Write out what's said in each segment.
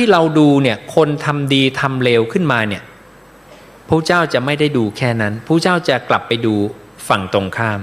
ที่เราดูเนี่ยคนทำดีทำเลวขึ้นมาเนี่ยพระเจ้าจะไม่ได้ดูแค่นั้นพระเจ้าจะกลับไปดูฝั่งตรงข้าม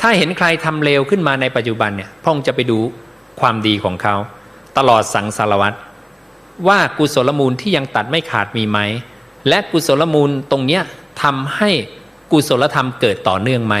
ถ้าเห็นใครทำเลวขึ้นมาในปัจจุบันเนี่ยพระองค์จะไปดูความดีของเขา ตลอดสังสารวัตรว่ากุศลมูลที่ยังตัดไม่ขาดมีไหม และกุศลมูลตรงเนี้ยทำให้กุศลธรรมเกิดต่อเนื่องไหม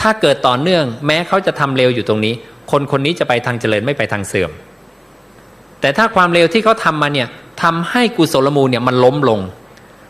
ถ้าเกิดต่อเนื่อง แม้เขาจะทำเลวอยู่ตรงนี้ คนคนนี้จะไปทางเจริญไม่ไปทางเสื่อม แต่ถ้าความเลวที่เขาทำมาเนี่ยทำให้กุศลมูลเนี่ยมันล้มลง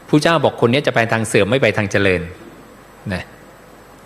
ผู้เจ้าบอกคนนี้จะไปทางเสื่อมไม่ไปทางเจริญนะ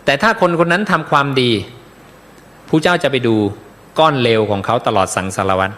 แต่ถ้าคนคนนั้นทำความดีผู้เจ้าจะไปดูก้อนเลวของเขาตลอดสังสารวัตร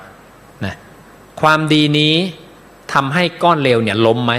นะความดีนี้ทำให้ก้อนเลวเนี่ยล้มไหม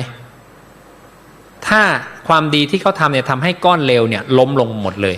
ถ้าความดีที่เขาทำเนี่ยทำให้ก้อนเลวเนี่ยล้มลงหมดเลย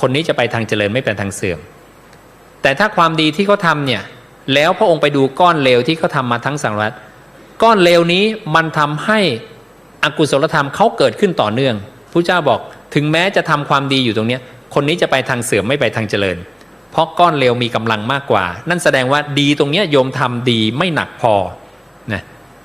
คนนี้จะไปทางเจริญไม่ไปทางเสื่อม แต่ถ้าความดีที่เขาทำเนี่ย แล้วพระองค์ไปดูก้อนเลวที่เขาทำมาทั้งสังวัตก้อนเลวนี้มันทำให้อกุศลธรรมเขาเกิดขึ้นต่อเนื่องพระเจ้าบอกถึงแม้จะทำความดีอยู่ตรงเนี้ยคนนี้จะไปทางเสื่อมไม่ไปทางเจริญ เพราะก้อนเลวมีกำลังมากกว่า นั่นแสดงว่าดีตรงเนี้ยโยมทำดีไม่หนักพอนะ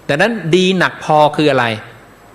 ดังนั้นดีหนักพอคืออะไร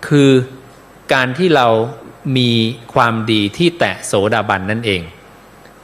คือการที่เรามีความดีที่แตะโสดาบันนั่นเอง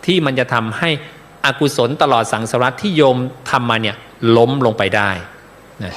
ที่มันจะทำให้ อกุศลตลอดสังสารวัตที่โยมทำมาเนี่ยล้มลงไปได้นะ